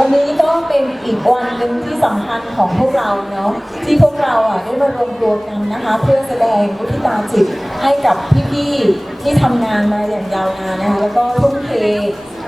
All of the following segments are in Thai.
วันนี้ก็เป็นอีกวันหนึ่งที่สำคัญของพวกเราเนาะที่พวกเราอะได้มารวมตัวกันนะคะ เพื่อแสดงวุฒิตาจิตให้กับพี่ๆที่ทำงานมาอย่างยาวนานนะคะแล้วก็ทุ่มเท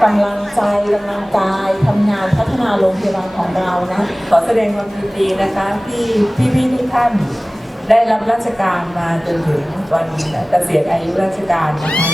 กำลังใจกำลังกายทำงานพัฒนาโรงพยาบาลของเรานะขอแสดงความยินดีนะคะที่พี่ๆทุกท่านได้รับราชการมาจนถึงวันเกษียณอายุราชการนะคะ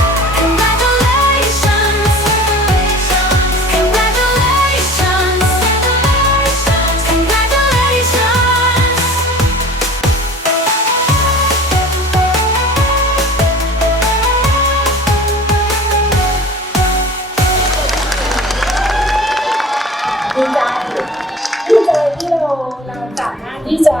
ะ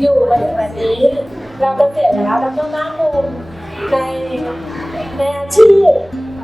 อยู่มาถึงวันนี้ เราเกษียณแล้วแล้วก็น่าภูมิในในอาชีพ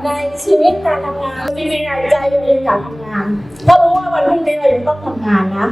ในชีวิตการทำงานจริงๆอะใจเรายังอยากทำงานเพราะรู้ว่าวันพรุ่งนี้เรายังต้องทำงานนะ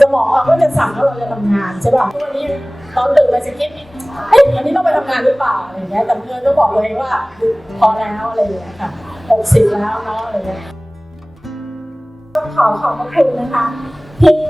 สมองเราก็จะสั่งว่าเราจะทำงานใช่ป่ะวันนี้ตอนตื่นมาจะคิดเฮ้ยอันนี้ต้องไปทำงานหรือเปล่าอะไรอย่างเงี้ยแต่เพื่อนก็บอกตัวเองว่าพอแล้วอะไรอย่างเงี้ยค่ะหกสิบแล้วเนาะอะไรอย่างเงี้ยต้องขอขอบพระคุณนะคะ ที่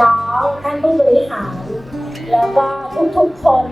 น้องท่านผู้บริหาร แล้วก็ทุกๆคน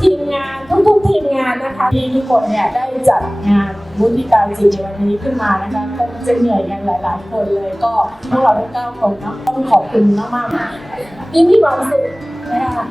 ทีมงานทุกๆทีมงานนะคะที่ทุกคนเนี่ยได้จัดงานมุทิตารจิตในวันนี้ขึ้นมานะคะคงจะเหนื่อยกันหลาย ๆ คนเลยก็พวกเราทั้งเก้าคนเนาะต้องขอบคุณมากๆยิ่งมีความสุขนะคะ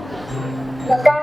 แล้วก็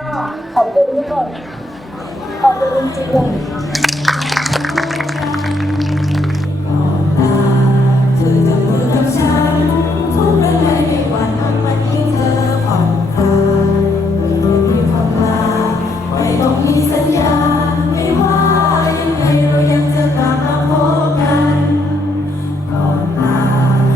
ขอบคุณทุกคนขอบคุณจริงๆ